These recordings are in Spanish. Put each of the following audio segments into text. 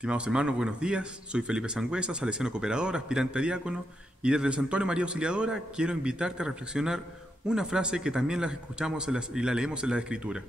Amados hermanos, buenos días. Soy Felipe Sangüesa, salesiano cooperador, aspirante a diácono, y desde el Santuario María Auxiliadora quiero invitarte a reflexionar una frase que también la escuchamos y la leemos en la Escritura.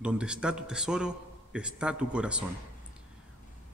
Donde está tu tesoro, está tu corazón.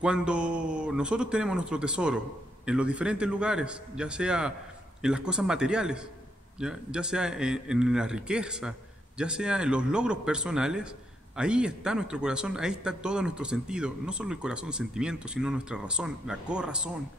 Cuando nosotros tenemos nuestro tesoro en los diferentes lugares, ya sea en las cosas materiales, ya, sea en la riqueza, ya sea en los logros personales, Ahí está nuestro corazón, ahí está todo nuestro sentido, no solo el corazón sentimiento, sino nuestra razón, la corazón.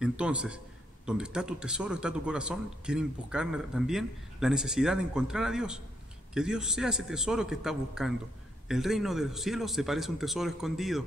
Entonces, donde está tu tesoro, está tu corazón, quiere invocar también la necesidad de encontrar a Dios, que Dios sea ese tesoro que estás buscando. El reino de los cielos se parece a un tesoro escondido.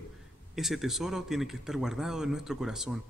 Ese tesoro tiene que estar guardado en nuestro corazón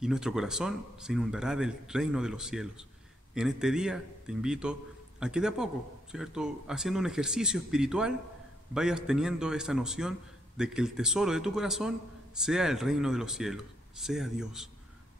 y nuestro corazón se inundará del reino de los cielos. En este día te invito a que de a poco, ¿cierto? Haciendo un ejercicio espiritual, vayas teniendo esa noción de que el tesoro de tu corazón sea el reino de los cielos, sea Dios,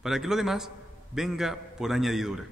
para que lo demás venga por añadidura.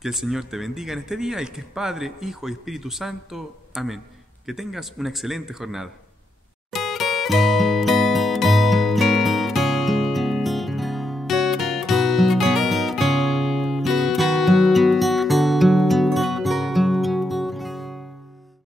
Que el Señor te bendiga en este día, el que es Padre, Hijo y Espíritu Santo. Amén. Que tengas una excelente jornada.